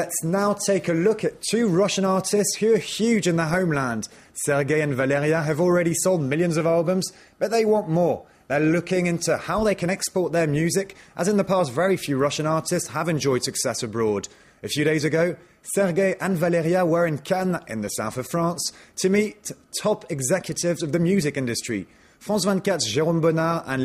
Let's now take a look at two Russian artists who are huge in their homeland. Sergei and Valeriya have already sold millions of albums, but they want more. They're looking into how they can export their music, as in the past, very few Russian artists have enjoyed success abroad. A few days ago, Sergei and Valeriya were in Cannes, in the south of France, to meet top executives of the music industry. France 24's Jérôme Bonnard and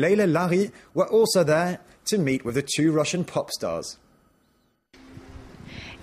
Leila Lari were also there to meet with the two Russian pop stars.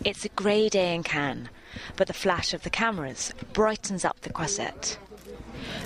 It's a grey day in Cannes, but the flash of the cameras brightens up the Croisette.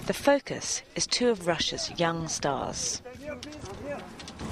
The focus is two of Russia's young stars.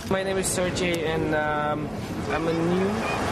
My name is Sergey, and um, I'm a new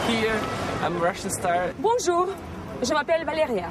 here. I'm a Russian star. Bonjour, je m'appelle Valeriya.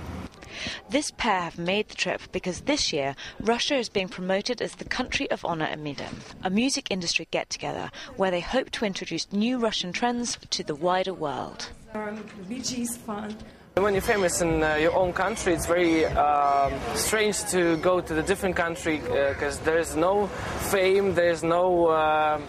This pair have made the trip because this year Russia is being promoted as the country of honor at MIDEM, a music industry get together where they hope to introduce new Russian trends to the wider world. Um, BG is fun. When you're famous in uh, your own country, it's very um, strange to go to the different country because uh, there's no fame, there's no, uh,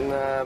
uh,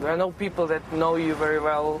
there are no people that know you very well.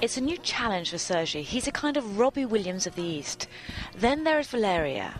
It's a new challenge for Sergei. He's a kind of Robbie Williams of the East. Then there is Valeriya.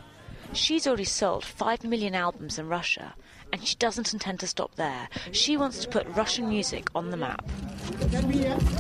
She's already sold 5 million albums in Russia, and she doesn't intend to stop there. She wants to put Russian music on the map.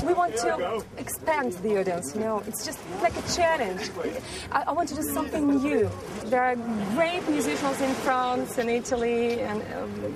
We want to expand the audience, you know. It's just like a challenge. I, I want to do something new. There are great musicians in France and Italy and um,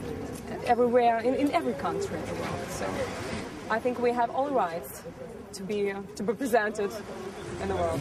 everywhere, in, in every country in the world. So I think we have all rights to be, to be presented in the world.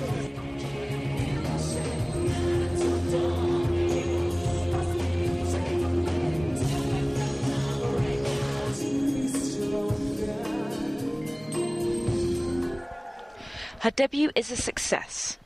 Her debut is a success.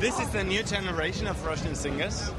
This is the new generation of Russian singers.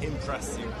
Impressive.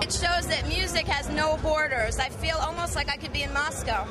It shows that music has no borders. I feel almost like I could be in Moscow.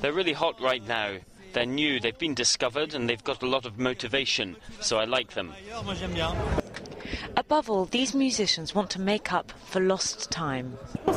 They're really hot right now. They're new, they've been discovered, and they've got a lot of motivation, so I like them. Above all, these musicians want to make up for lost time. I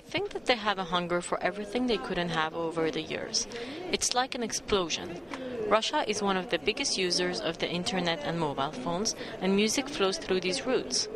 think that they have a hunger for everything they couldn't have over the years. It's like an explosion. Russia is one of the biggest users of the internet and mobile phones, and music flows through these routes.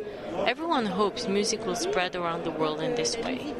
Everyone hopes music will spread around the world in this way.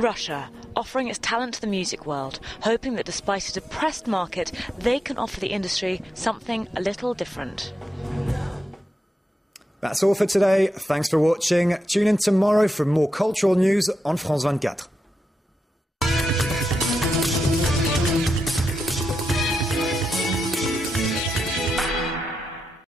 Russia, offering its talent to the music world, hoping that despite a depressed market, they can offer the industry something a little different. That's all for today. Thanks for watching. Tune in tomorrow for more cultural news on France 24.